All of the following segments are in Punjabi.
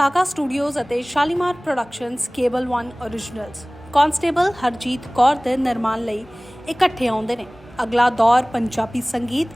ਸਾਗਾ ਸਟੂਡੀਓਜ਼ ਅਤੇ Shalimar productions cable 1 originals constable Harjeet Kaur ਦੇ ਨਿਰਮਾਣ ਲਈ ਇਕੱਠੇ ਆਉਂਦੇ ਨੇ। ਅਗਲਾ ਦੌਰ ਪੰਜਾਬੀ ਸੰਗੀਤ,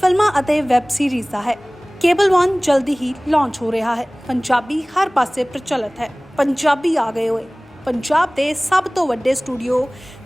ਫਿਲਮਾਂ ਅਤੇ ਵੈਬ ਸੀਰੀਜ਼ ਦਾ ਹੈ। ਕੇਬਲ 1 ਜਲਦੀ ਹੀ ਲਾਂਚ ਹੋ ਰਿਹਾ ਹੈ। ਪੰਜਾਬੀ ਹਰ ਪਾਸੇ ਪ੍ਰਚਲਿਤ ਹੈ। ਪੰਜਾਬੀ ਆ ਗਏ ਹੋਏ। ਪੰਜਾਬ ਦੇ ਸਭ ਤੋਂ ਵੱਡੇ ਸਟੂਡੀਓ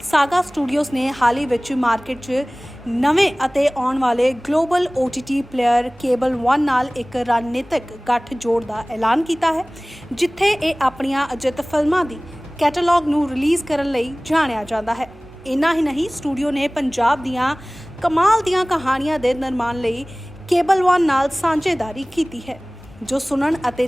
ਸਾਗਾ ਸਟੂਡੀਓਜ਼ ਨੇ ਹਾਲ ਹੀ ਵਿੱਚ ਮਾਰਕੀਟ 'ਚ ਨਵੇਂ ਅਤੇ ਆਉਣ ਵਾਲੇ ਗਲੋਬਲ OTT ਪਲੇਅਰ ਕੇਬਲ 1 ਨਾਲ ਇੱਕ ਰਣਨੀਤਿਕ ਗੱਠ ਜੋੜ ਦਾ ਐਲਾਨ ਕੀਤਾ ਹੈ, ਜਿੱਥੇ ਇਹ ਆਪਣੀਆਂ ਅਜਿਤ ਫਿਲਮਾਂ ਦੀ ਕੈਟਾਲੌਗ ਨੂੰ ਰਿਲੀਜ਼ ਕਰਨ ਲਈ ਜਾਣਿਆ ਜਾਂਦਾ ਹੈ। ਇੰਨਾ ਹੀ ਨਹੀਂ, ਸਟੂਡੀਓ ਨੇ ਪੰਜਾਬ ਦੀਆਂ ਕਮਾਲ ਦੀਆਂ ਕਹਾਣੀਆਂ ਦੇ ਨਿਰਮਾਣ ਲਈ ਕੇਬਲ 1 ਨਾਲ ਸਾਂਝੇਦਾਰੀ ਕੀਤੀ ਹੈ, ਜੋ ਸੁਣਨ ਅਤੇ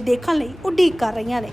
ਦੇਖਣ ਲਈ ਉਡੀਕ ਕਰ ਰਹੀਆਂ ਨੇ।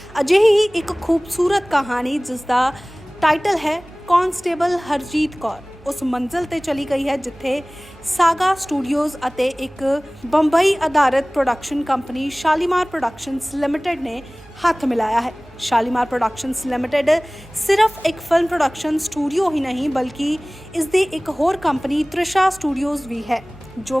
ਅਜਿਹੀ ਹੀ ਇੱਕ ਖੂਬਸੂਰਤ ਕਹਾਣੀ ਜਿਸ ਦਾ ਟਾਈਟਲ ਹੈ ਕਾਂਸਟੇਬਲ ਹਰਜੀਤ ਕੌਰ। ਉਸ ਮੰਜ਼ਲ ਤੇ ਚਲੀ ਗਈ ਹੈ ਜਿੱਥੇ ਸਾਗਾ ਸਟੂਡੀਓਜ਼ ਅਤੇ ਇੱਕ ਬੰਬਈ ਆਧਾਰਿਤ production company Shalimar productions limited ਨੇ ਹੱਥ ਮਿਲਾਇਆ ਹੈ। ਸ਼ਾਲੀਮਾਰ ਪ੍ਰੋਡਕਸ਼ਨਸ ਲਿਮਟਿਡ ਸਿਰਫ ਇੱਕ ਫਿਲਮ ਪ੍ਰੋਡਕਸ਼ਨ ਸਟੂਡੀਓ ਹੀ ਨਹੀਂ, ਬਲਕਿ ਇਸ ਦੀ ਇੱਕ ਹੋਰ ਕੰਪਨੀ ਤ੍ਰਿਸ਼ਾ ਸਟੂਡੀਓਜ਼ ਵੀ ਹੈ, ਜੋ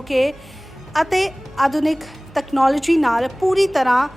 ਕਿ ਅਤੇ ਆਧੁਨਿਕ ਟੈਕਨੋਲੋਜੀ ਨਾਲ ਪੂਰੀ ਤਰ੍ਹਾਂ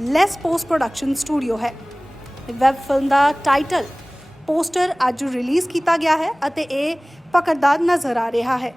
ਲੈਸ ਪੋਸਟ ਪ੍ਰੋਡਕਸ਼ਨ ਸਟੂਡੀਓ ਹੈ ਵੈਬ ਫਿਲਮ ਦਾ ਟਾਈਟਲ ਪੋਸਟਰ ਅੱਜ ਰਿਲੀਜ਼ ਕੀਤਾ ਗਿਆ ਹੈ ਅਤੇ ਇਹ ਪਕੜਦਾਰ ਨਜ਼ਰ ਆ ਰਿਹਾ ਹੈ।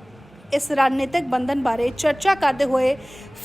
ਇਸ ਰਣਨੀਤਿਕ ਬੰਧਨ ਬਾਰੇ ਚਰਚਾ ਕਰਦੇ ਹੋਏ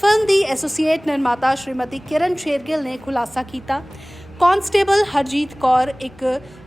ਫਿਲਮ ਦੀ ਐਸੋਸੀਏਟ ਨਿਰਮਾਤਾ ਸ਼੍ਰੀਮਤੀ ਕਿਰਨ ਸ਼ੇਰਗਿੱਲ ਨੇ ਖੁਲਾਸਾ ਕੀਤਾ। ਕਾਂਸਟੇਬਲ ਹਰਜੀਤ ਕੌਰ ਇੱਕ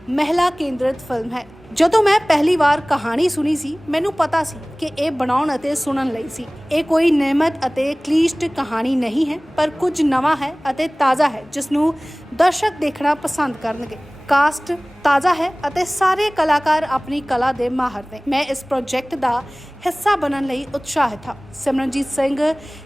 ਮਹਿਲਾ ਕੇਂਦਰਿਤ ਫਿਲਮ ਹੈ। ਜਦੋਂ ਮੈਂ ਪਹਿਲੀ ਵਾਰ ਕਹਾਣੀ ਸੁਣੀ ਸੀ, ਮੈਨੂੰ ਪਤਾ ਸੀ ਕਿ ਇਹ ਬਣਾਉਣ ਅਤੇ ਸੁਣਨ ਲਈ ਸੀ। ਇਹ ਕੋਈ ਨਿਯਮਤ ਅਤੇ ਕਲੀਸ਼ਟ ਕਹਾਣੀ ਨਹੀਂ ਹੈ, ਪਰ ਕੁਝ ਨਵਾਂ ਹੈ ਅਤੇ ਤਾਜ਼ਾ ਹੈ ਜਿਸ ਨੂੰ ਦਰਸ਼ਕ ਦੇਖਣਾ ਪਸੰਦ ਕਰਨਗੇ। ਕਾਸਟ ਤਾਜ਼ਾ ਹੈ ਅਤੇ ਸਾਰੇ ਕਲਾਕਾਰ ਆਪਣੀ ਕਲਾ ਦੇ ਮਾਹਰ ਨੇ। ਮੈਂ ਇਸ ਪ੍ਰੋਜੈਕਟ ਦਾ ਹਿੱਸਾ ਬਣਨ ਲਈ ਉਤਸ਼ਾਹਿਤ ਹਾਂ। ਸਿਮਰਨਜੀਤ ਸਿੰਘ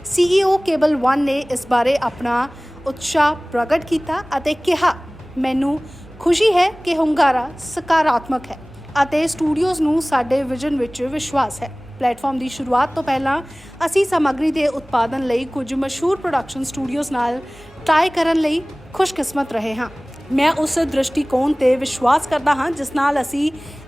CEO ਕੇਬਲ 1 ਨੇ ਇਸ ਬਾਰੇ ਆਪਣਾ ਉਤਸ਼ਾਹ ਪ੍ਰਗਟ ਕੀਤਾ ਅਤੇ ਕਿਹਾ, ਮੈਨੂੰ ਖੁਸ਼ੀ ਹੈ ਕਿ ਹੁੰਗਾਰਾ ਸਕਾਰਾਤਮਕ ਹੈ ਅਤੇ ਸਟੂਡੀਓਜ਼ ਨੂੰ ਸਾਡੇ ਵਿਜ਼ਨ ਵਿੱਚ ਵਿਸ਼ਵਾਸ ਹੈ। ਪਲੇਟਫਾਰਮ ਦੀ ਸ਼ੁਰੂਆਤ ਤੋਂ ਪਹਿਲਾਂ ਅਸੀਂ ਸਮੱਗਰੀ ਦੇ ਉਤਪਾਦਨ ਲਈ ਕੁਝ ਮਸ਼ਹੂਰ ਪ੍ਰੋਡਕਸ਼ਨ ਸਟੂਡੀਓਜ਼ ਨਾਲ ਟਾਈ ਕਰਨ ਲਈ ਖੁਸ਼ਕਿਸਮਤ ਰਹੇ ਹਾਂ। ਮੈਂ ਉਸ ਦ੍ਰਿਸ਼ਟੀਕੋਣ ਤੇ ਵਿਸ਼ਵਾਸ ਕਰਦਾ ਹਾਂ ਜਿਸ ਨਾਲ ਅਸੀਂ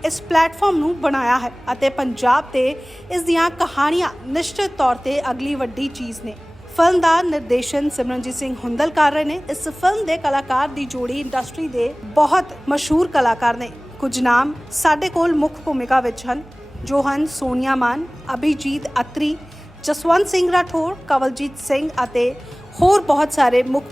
ਇਸ ਪਲੇਟਫਾਰਮ ਨੂੰ ਬਣਾਇਆ ਹੈ ਅਤੇ ਪੰਜਾਬ ਤੇ ਇਸ ਦੀਆਂ ਕਹਾਣੀਆਂ ਨਿਸ਼ਚਿਤ ਤੌਰ ਤੇ ਅਗਲੀ ਵੱਡੀ ਚੀਜ਼ ਨੇ। ਫਿਲਮ ਦਾ ਨਿਰਦੇਸ਼ਨ ਸਿਮਰਨਜੀਤ ਸਿੰਘ ਹੁੰਦਲ ਕਰ ਰਹੇ ਨੇ। ਇਸ ਫਿਲਮ ਦੇ ਕਲਾਕਾਰ ਦੀ ਜੋੜੀ ਇੰਡਸਟਰੀ ਦੇ ਬਹੁਤ ਮਸ਼ਹੂਰ ਕਲਾਕਾਰ ਨੇ। ਕੁਝ ਨਾਮ ਸਾਡੇ ਕੋਲ ਮੁੱਖ ਭੂਮਿਕਾ ਵਿੱਚ ਹਨ। ਜੋ ਹਨ ਸੋਨੀਆ ਮਾਨ, ਅਭਿਜੀਤ ਅਤਰੀ, ਜਸਵੰਤ ਸਿੰਘ ਰਾਠੌਰ, ਕਵਲਜੀਤ ਸਿੰਘ ਅਤੇ ਹੋਰ ਬਹੁਤ ਸਾਰੇ ਮੁੱਖ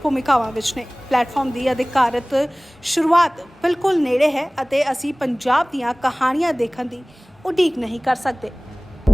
ਭੂਮਿਕਾਵਾਂ ਵਿੱਚ ਨੇ। ਪਲੇਟਫਾਰਮ ਦੀ ਅਧਿਕਾਰਤ ਸ਼ੁਰੂਆਤ ਬਿਲਕੁਲ ਨੇੜੇ ਹੈ ਅਤੇ ਅਸੀਂ ਪੰਜਾਬ ਦੀਆਂ ਕਹਾਣੀਆਂ ਦੇਖਣ ਦੀ ਉਡੀਕ ਨਹੀਂ ਕਰ ਸਕਦੇ।